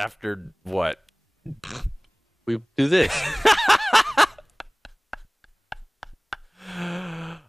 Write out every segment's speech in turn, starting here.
After what? We do this.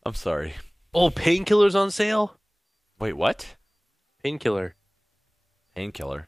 I'm sorry. oh, painkillers on sale. Wait, what? Painkiller. Painkiller.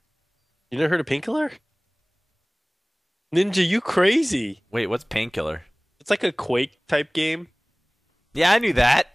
You never heard of painkiller? Ninja, you crazy? Wait, what's painkiller? It's like a Quake type game. Yeah, I knew that.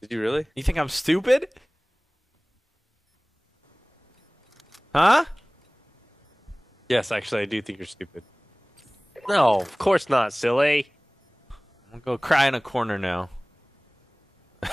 Did you really? You think I'm stupid? Huh? Yes, actually, I do think you're stupid. No, of course not, silly. I'll go cry in a corner now. Bring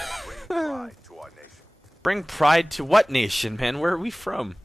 pride to our nation. Bring pride to what nation, man? Where are we from?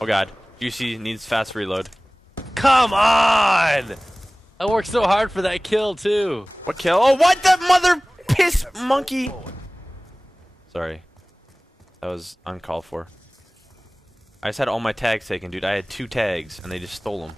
Oh god. Juicy needs fast reload. Come on! I worked so hard for that kill too. What kill? Oh, what the mother piss monkey! Sorry. That was uncalled for. I just had all my tags taken, dude. I had two tags, and they just stole them.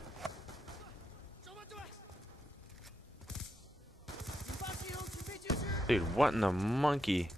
Dude, what in the monkey?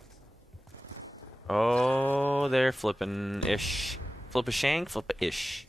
Oh, they're flipping ish. Flip a shank, flip a ish.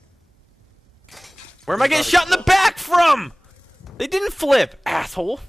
Where am I getting shot in the back from? They didn't flip, asshole.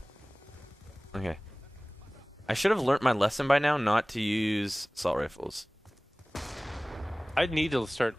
Okay. I should have learnt my lesson by now not to use assault rifles. I need to start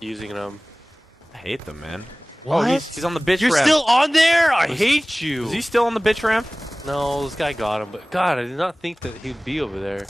using them. I hate them, man. What? Oh, he's, he's on the bitch ramp. You're ramp. still on there? I hate you. Is he still on the bitch ramp? No, this guy got him, but God, I did not think that he'd be over there.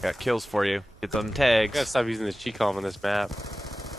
Got kills for you. Get them I tags. gotta stop using the cheat column on this map.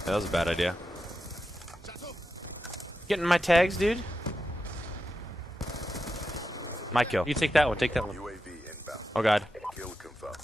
That was a bad idea. Getting my tags, dude? My kill. You take that one, take that one. UAV inbound. Oh god. Kill confirmed.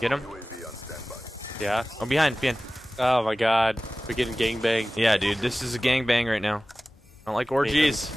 Get him. UAV on standby. Yeah. Oh, behind, behind. Oh my God, we're getting gangbanged. Yeah, dude, this is a gangbang right now. I don't like orgies.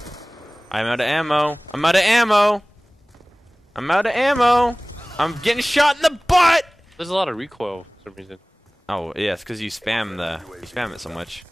I'm out of ammo. I'm out of ammo. I'm out of ammo. I'm getting shot in the butt. There's a lot of recoil for some reason. Oh, yeah, it's because you spam the you spam it so much.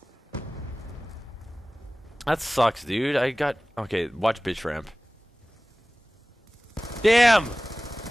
That sucks, dude. I got okay. Watch bitch ramp. Damn.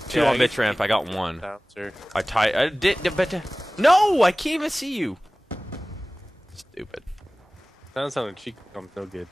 Two Yeah, on you- bitch ramp. I got one. Bouncer. I tied. I did, but no, I can't even see you. Stupid. Sounds on a cheat column no good.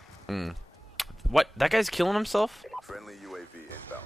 What? That guy's killing himself. Friendly UAV inbound.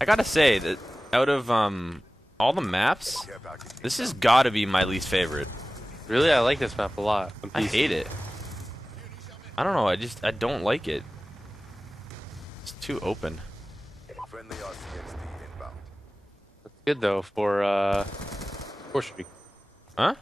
I gotta say that out of um all the maps, this has got to be my least favorite. Really, I like this map a lot. I hate it. I don't know. I just I don't like it. It's too open. Friendly RCXD inbound. It's good though for uh, score streak. Huh?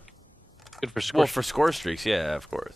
Good for score. Well, for score streaks, yeah, of course.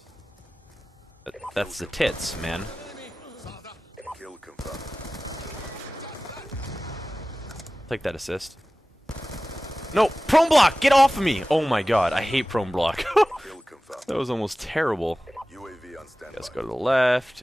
That- That's the tits, man. Take that assist. No, prone block! Get off of me! Oh my god, I hate prone block. That was almost terrible. UAV on standby. Let's go to the left.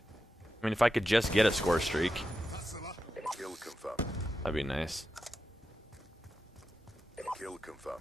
I mean, if I could just get a score streak, that'd be nice. Kill confirmed.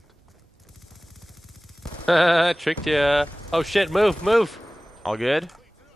Tricked ya. Oh shit! Move, move. All good?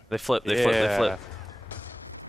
They flip, they flip, they flip.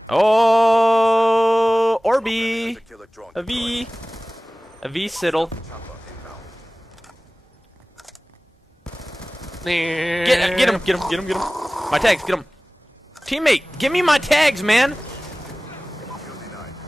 Oh, Orby! The killer drone A V! A V Siddle. deployed. Chopper inbound. Get, get him, get him, get him, get him. My tags, get him. Teammate, give me my tags, man!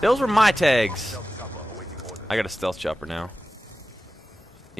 Those were my tags. Stealth chopper awaiting orders. I got a stealth chopper now.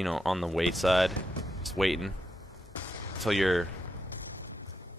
You know, on the way side. Just waiting. Until you're...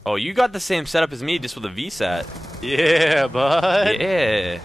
Oh, you got the same setup as me, just with a VSAT. Yeah, bud. Yeah.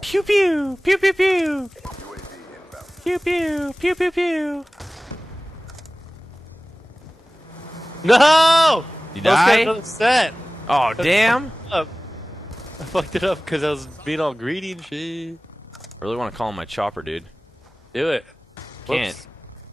Pew pew, pew pew pew, pew pew, pew pew pew. No. You die? upset. Oh damn! I fucked it up because I was being all greedy and shit. I really want to call him my chopper, dude. Do it. Can't.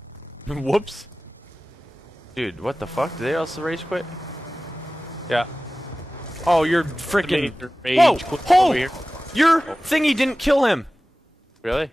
Whoops. Dude, what the fuck? Did they also rage quit? Yeah. Oh, you're freaking. Whoa! here. Your thingy didn't kill him. Really?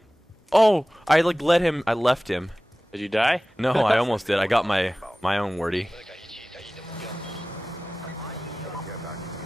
Oh, I like let him. I left him. Did you die? No, I almost did. I got my my own wordy.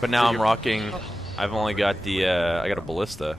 But now I'm rocking. I've only got the. Uh, I got a ballista.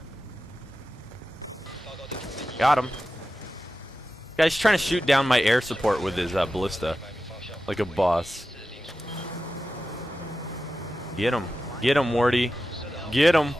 Got him. Guy's trying to shoot down my air support with his uh, ballista, like a boss. Get him, get him, Wardy, get him.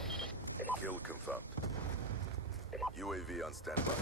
Kill confirmed. UAV on standby.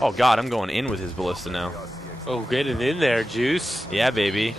Oh God, I'm going in with his ballista now. Oh, get it in there, Juice. Yeah, baby.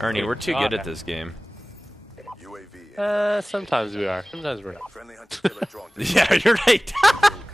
Ernie, we're too good at this game. Uh, sometimes we are. Sometimes we're not. Friendly hunter killer drone. Yeah, you're right.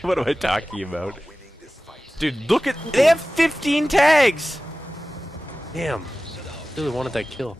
Kill confirmed. what am I talking about? Winning this fight. Dude, look at. They have 15 tags. Damn. Really wanted that kill.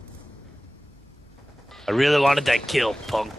I really wanted that kill, punk.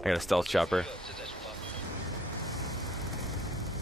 I got a stealth chopper.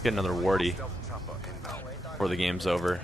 Get another wardy Stealth chopper inbound. before the game's over.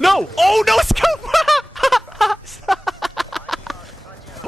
No! Oh no, scope!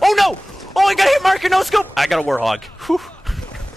oh no! Oh, I got hit marker, no scope! I got a Warthog.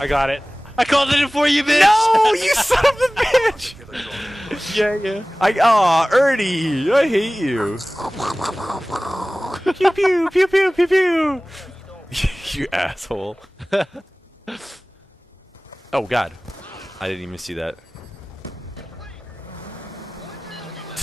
I got it. I called it in for you, bitch. No, you son of a bitch! Yeah, yeah. I aw, Ernie, I hate you. pew pew pew pew pew pew. you asshole. oh God, I didn't even see that.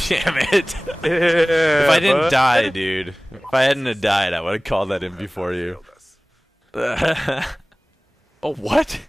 Damn it! if I didn't die, dude, if I hadn't have died, I would have called that in before you. Oh what?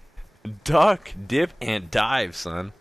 Duck, dip, and dive, son.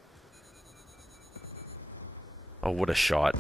Oh, what a shot!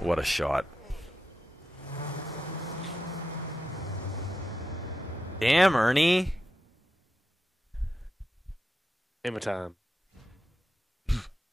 What a shot! Damn, Ernie. Hammer time.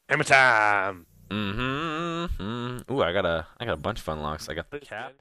Hammer time. Mm-hmm. mm-hmm. Ooh, I got a, I got a bunch of fun locks. I got the cap.